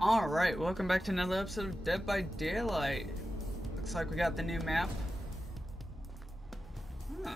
Alright, welcome back to another episode of Dead by Daylight. Looks like we got the new map. Huh.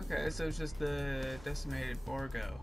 Okay, so it's just the decimated Borgo.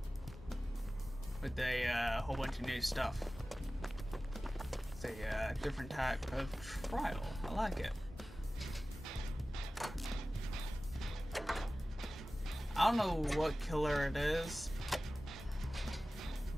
With a uh, whole bunch of new stuff. It's a uh, different type of trial. I like it. I don't know what killer it is,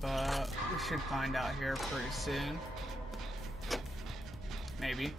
but we should find out here pretty soon. Maybe.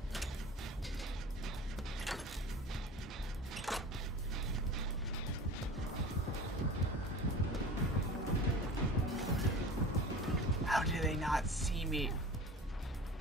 How did they not see me?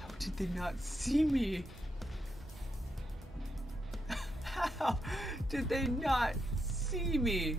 How did they not see me? How did they not see me?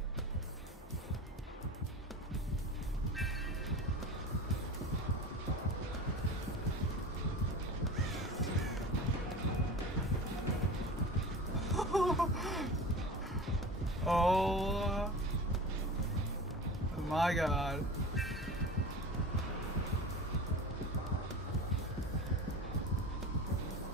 My god.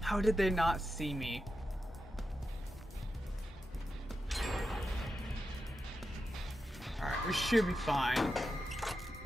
How did they not see me? Alright, we should be fine.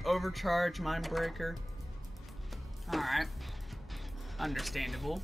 Overcharge Mindbreaker. Alright. Understandable.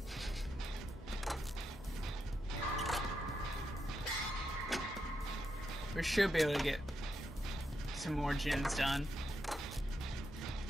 We should be able to get some more gens done.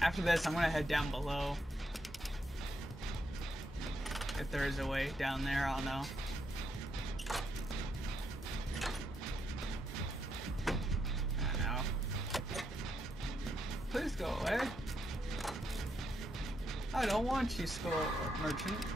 After this, I'm gonna head down below. If there is a way down there, I'll know. Please go away. I don't want you, Skull Merchant.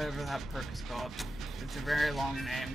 Whatever that perk is called. It's a very long name.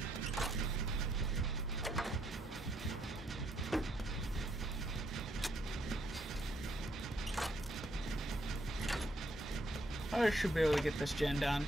I should be able to get this gen done.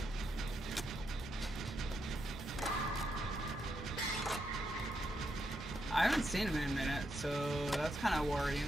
I haven't seen him in a minute, so that's kind of worrying.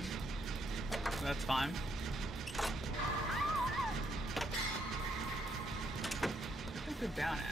That's fine. Think down at.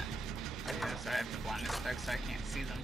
Oh sorry, I have the blindness effect, so I can't see them.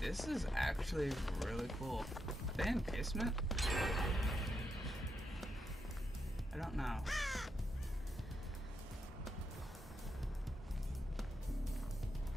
This is actually really cool. They in basement? Don't.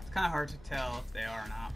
It's kind of hard to tell if they are or not.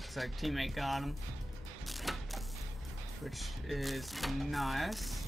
Looks like teammate got him. Which is nice.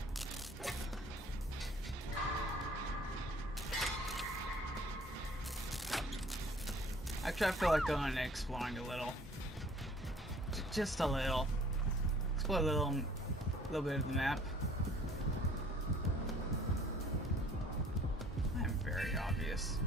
Actually, I feel like going and exploring a little. J just a little. Explore a little, little bit of the map. I am very obvious.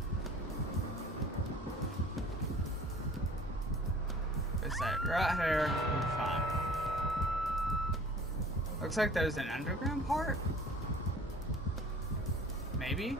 It's like right here, we're fine. Looks like there's an underground part? Maybe?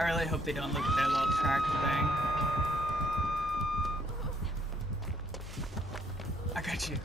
I really hope they don't look at their little track thing. I got you.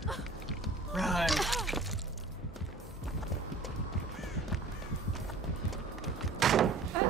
Run.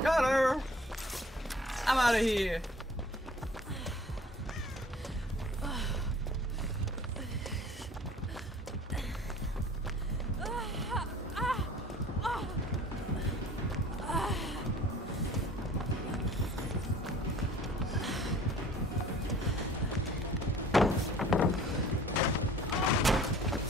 Got her. I'm out of here.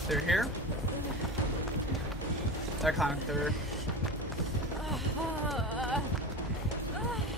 They're here. They're climbing through.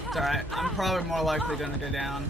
It's alright. I'm probably more likely gonna go down.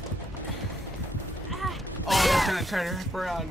Oh, they're gonna try to wrap around.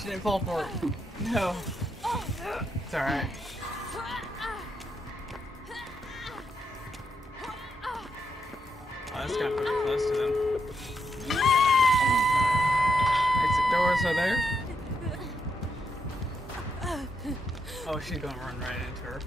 She didn't fall for it. No. It's alright. Oh, that's kind of pretty close to them. Exit doors are there. Oh, she's gonna run right into her.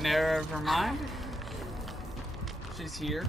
Never mind. She's here.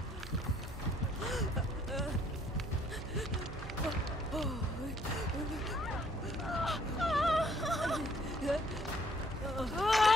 Oh,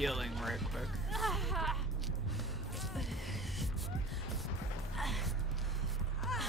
healing right quick.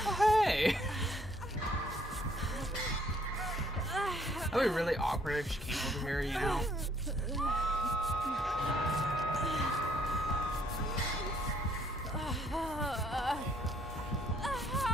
Oh, hey! That'd be really awkward if she came over here, you know?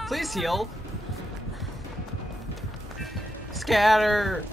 Please heal. Scatter!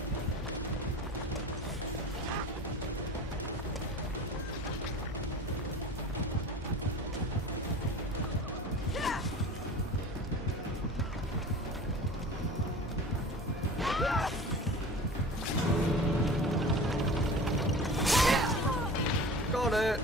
Got it.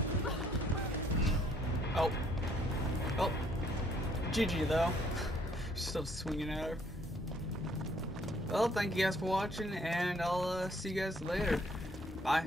Oh. Oh. GG though. Still swinging at her. Well, thank you guys for watching, and I'll uh, see you guys later. Bye.